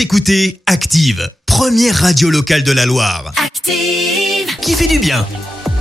Vous écoutez Active, première radio locale de la Loire. Active. Qui fait du bien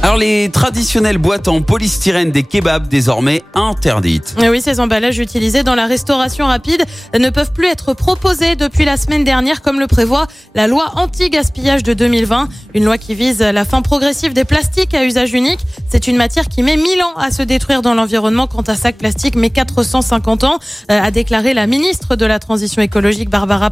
Alors les traditionnelles boîtes en polystyrène des kebabs désormais interdites. Et oui, ces emballages utilisés dans la restauration rapide ne peuvent plus être proposés depuis la semaine dernière, comme le prévoit la loi anti-gaspillage de 2020. Une loi qui vise la fin progressive des plastiques à usage unique. C'est une matière qui met 1000 ans à se détruire dans l'environnement quand un sac plastique met 450 ans, euh, a déclaré la ministre de la Transition écologique Barbara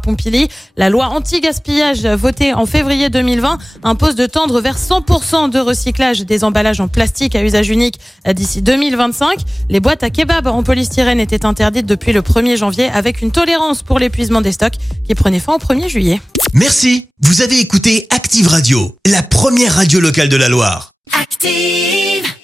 Pompili. La loi anti-gaspillage votée en février 2020 impose de tendre vers 100% de recyclage des emballages en plastique à usage unique euh, d'ici 2025. Les boîtes à kebab en polystyrène étaient interdites depuis le 1er janvier avec une tolérance pour l'épuisement des stocks qui prenait fin au 1er juillet. Merci. Vous avez écouté Active Radio, la première radio locale de la Loire. Active.